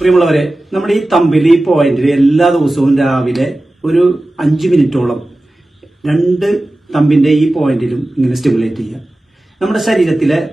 പ്രിയമുള്ളവരെ നമ്മുടെ ഈ തമ്പിൽ ഈ പോയിന്റിൽ എല്ലാ ദിവസവും രാവിലെ ഒരു അഞ്ച് മിനിറ്റോളം രണ്ട് തമ്പിന്റെ ഈ പോയിന്റിലും ഇങ്ങനെ സ്റ്റിമുലേറ്റ് ചെയ്യുക. നമ്മുടെ ശരീരത്തിലെ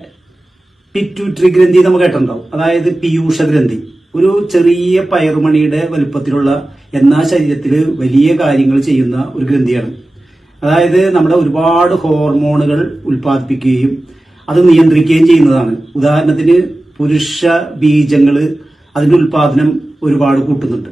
പിറ്റ്യൂട്ടറി ഗ്രന്ഥി നമുക്ക് കേട്ടിട്ടുണ്ടാവും. അതായത് പീയൂഷ ഗ്രന്ഥി. ഒരു ചെറിയ പയറുമണിയുടെ വലുപ്പത്തിലുള്ള എന്നാ ശരീരത്തിൽ വലിയ കാര്യങ്ങൾ ചെയ്യുന്ന ഒരു ഗ്രന്ഥിയാണ്. അതായത് നമ്മുടെ ഒരുപാട് ഹോർമോണുകൾ ഉൽപ്പാദിപ്പിക്കുകയും അത് നിയന്ത്രിക്കുകയും ചെയ്യുന്നതാണ്. ഉദാഹരണത്തിന് പുരുഷ ബീജങ്ങൾ അതിന്റെ ഉൽപാദനം ഒരുപാട് കൂട്ടുന്നുണ്ട്.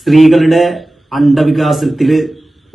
സ്ത്രീകളുടെ അണ്ടവികാസത്തിൽ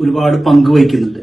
ഒരുപാട് പങ്ക് വഹിക്കുന്നുണ്ട്.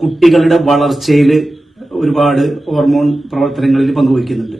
കുട്ടികളുടെ വളർച്ചയിൽ ഒരുപാട് ഹോർമോൺ പ്രവർത്തനങ്ങളിൽ പങ്കുവഹിക്കുന്നുണ്ട്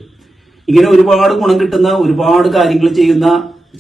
ഇങ്ങനെ ഒരുപാട് ഗുണം കിട്ടുന്ന ഒരുപാട് കാര്യങ്ങൾ ചെയ്യുന്ന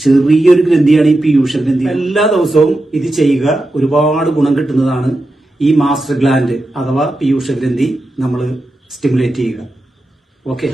ചെറിയൊരു ഗ്രന്ഥിയാണ് ഈ പിയൂഷ ഗ്രന്ഥി. എല്ലാ ദിവസവും ഇത് ചെയ്യുക ഒരുപാട് ഗുണം കിട്ടുന്നതാണ് ഈ മാസ്റ്റർ ഗ്ലാൻഡ് അഥവാ പിയൂഷ ഗ്രന്ഥി നമ്മൾ സ്റ്റിമുലേറ്റ് ചെയ്യുക. ഓക്കെ.